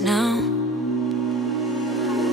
now?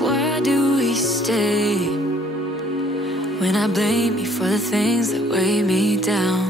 Why do we stay? When I blame you for the things that weigh me down.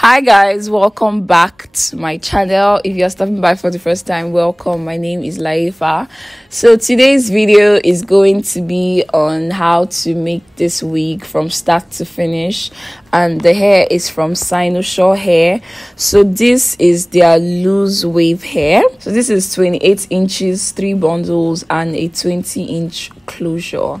Hi guys, welcome back to my channel. If you're stopping by for the first time, welcome. My name is Layefa. So today's video is going to be on how to make this wig from start to finish and the hair is from Cynosure hair. So this is their loose wave hair. So this is 28 inches, 3 bundles and a 20 inch closure.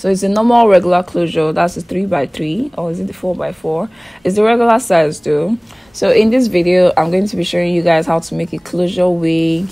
So it's a normal regular closure. That's a 3 by 3 or is it the 4 by 4 It's the regular size though. So in this video, I'm going to be showing you guys how to make a closure wig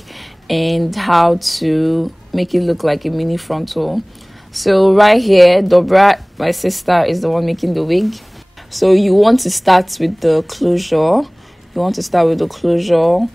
and how to make it look like a mini frontal. So right here, Dobra, my sister, is the one making the wig. So you want to start with the closure. You want to start with the closure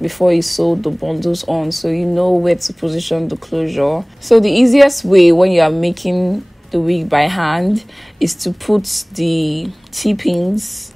before you sew the bundles on so you know where to position the closure. So the easiest way when you are making the wig by hand is to put the T-pins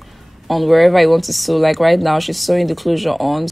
on wherever you want to sew. Like right now, she's sewing the closure on.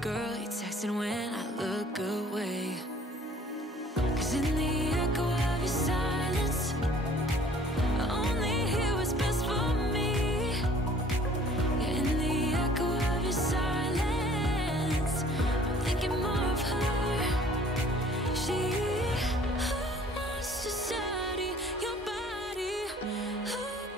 girl you texting when I look away.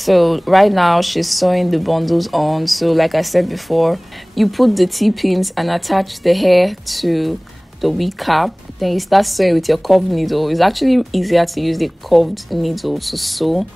So right now she's sewing the bundles on. So like I said before, you put the T-pins and attach the hair to the wig cap. Then you start sewing with your curved needle. It's actually easier to use the curved needle to sew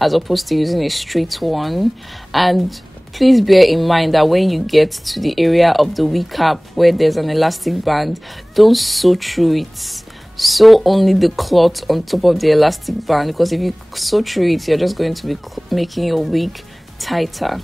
as opposed to using a straight one. And please bear in mind that when you get to the area of the wig cap where there's an elastic band, don't sew through it sew only the cloth on top of the elastic band because if you sew through it you're just going to be making your wig tighter.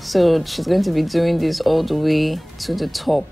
So she's going to be doing this all the way to the top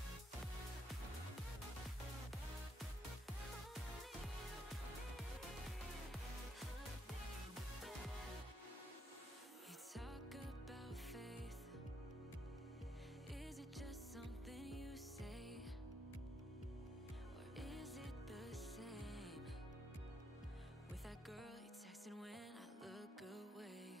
girl, you texting when I look away.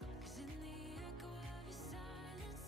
Cause in the echo of your silence,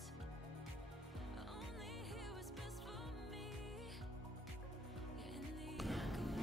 I only hear what's best for me.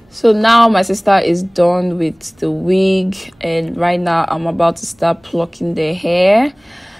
So now my sister is done with the wig, and right now I'm about to start plucking the hair.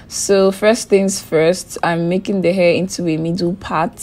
So, first things first, I'm making the hair into a middle part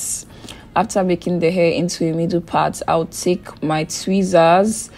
after making the hair into a middle part i'll take my tweezers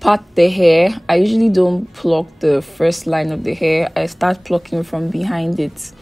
part the hair. I usually don't pluck the first line of the hair. I start plucking from behind it.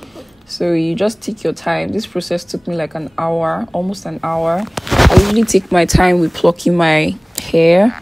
So you just take your time. This process took me like an hour, almost an hour. I usually take my time with plucking my hair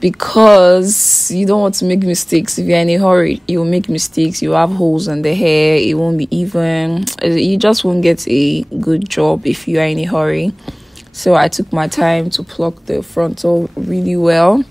because you don't want to make mistakes. If you're in a hurry, you'll make mistakes. You have holes in the hair, it won't be even. You just won't get a good job if you are in a hurry. So I took my time to pluck the frontal really well.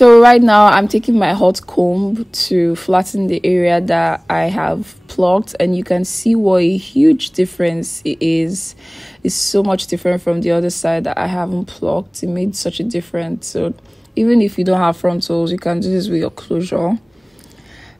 So right now I'm taking my hot comb to flatten the area that I have plucked and you can see what a huge difference it is. It's so much different from the other side that I haven't plucked. It made such a difference. So even if you don't have frontals, you can do this with your closure.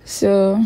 So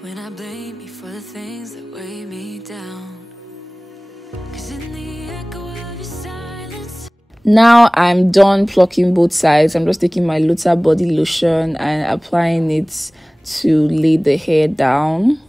when I blame you for the things that weigh me down? Now I'm done plucking both sides. I'm just taking my Lottabody lotion and applying it to lay the hair down.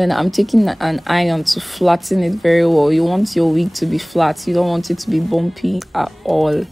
Then I'm taking an iron to flatten it very well. You want your wig to be flat. You don't want it to be bumpy at all.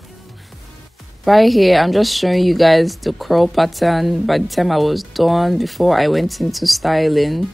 Right here, I'm just showing you guys the curl pattern by the time I was done before I went into styling.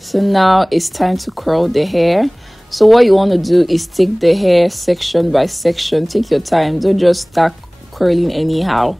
So now it's time to curl the hair. So what you want to do is take the hair section by section. Take your time. Don't just start curling anyhow.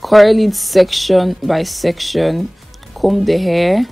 Curl it section by section. Comb the hair.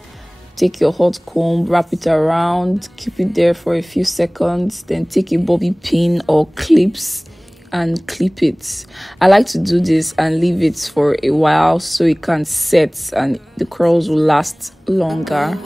Take your hot comb, wrap it around, keep it there for a few seconds, then take a bobby pin or clips and clip it. I like to do this and leave it for a while so it can set and the curls will last longer.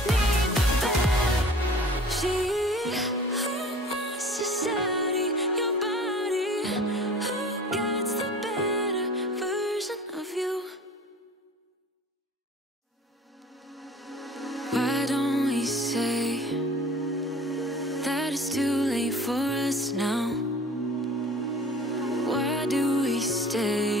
do we stay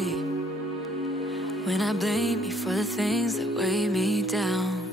when I blame you for the things that weigh me down?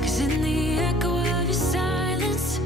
Cause in the echo of your silence,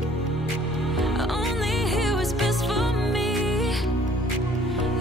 I only hear what's best for me.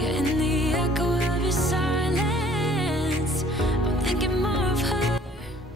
Yeah, in the echo of your silence, I'm thinking more of her.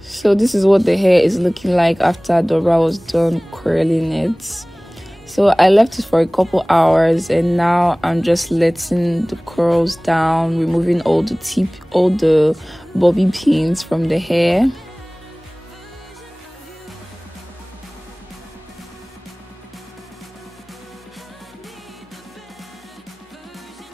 So, this is what the hair is looking like after Dora was done curling it so I left it for a couple hours and now I'm just letting the curls down removing all the tip all the bobby pins from the hair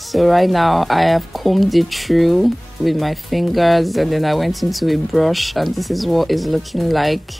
so right now i have combed it through with my fingers and then i went into a brush and this is what it's looking like.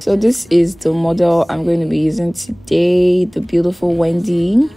So this is the model i'm going to be using today the beautiful wendy.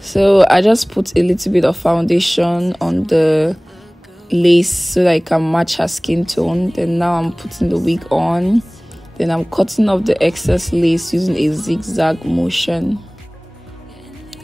So i just put a little bit of foundation on the lace so that I can match her skin tone. Then now I'm putting the wig on. Then I'm cutting off the excess lace using a zigzag motion.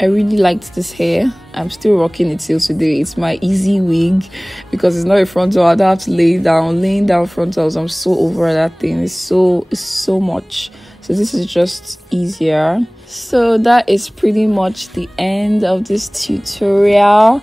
I really liked this hair. I'm still rocking it till today. It's my easy wig because it's not a frontal. I don't have to lay down. Laying down frontals, I'm so over that thing. It's so it's so much. So this is just easier. So that is pretty much the end of this tutorial.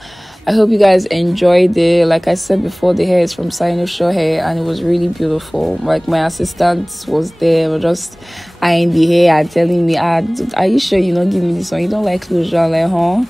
I hope you guys enjoyed it. Like I said before, the hair is from Show Hair and it was really beautiful. Like my assistant was there, just eyeing the hair and telling me, ah, are you sure you not give me this one? You don't like closure? I'm like, huh?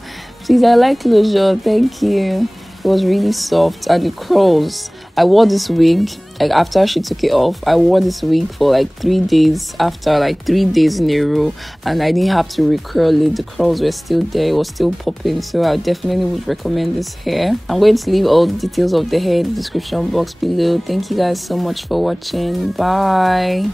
Please, I like closure. Thank you. Was really soft and the curls. I wore this wig like after she took it off i wore this wig for like three days after like three days in a row and i didn't have to recurl it the curls were still there it was still popping so i definitely would recommend this hair. I'm going to leave all the details of the hair in the description box below. Thank you guys so much for watching. Bye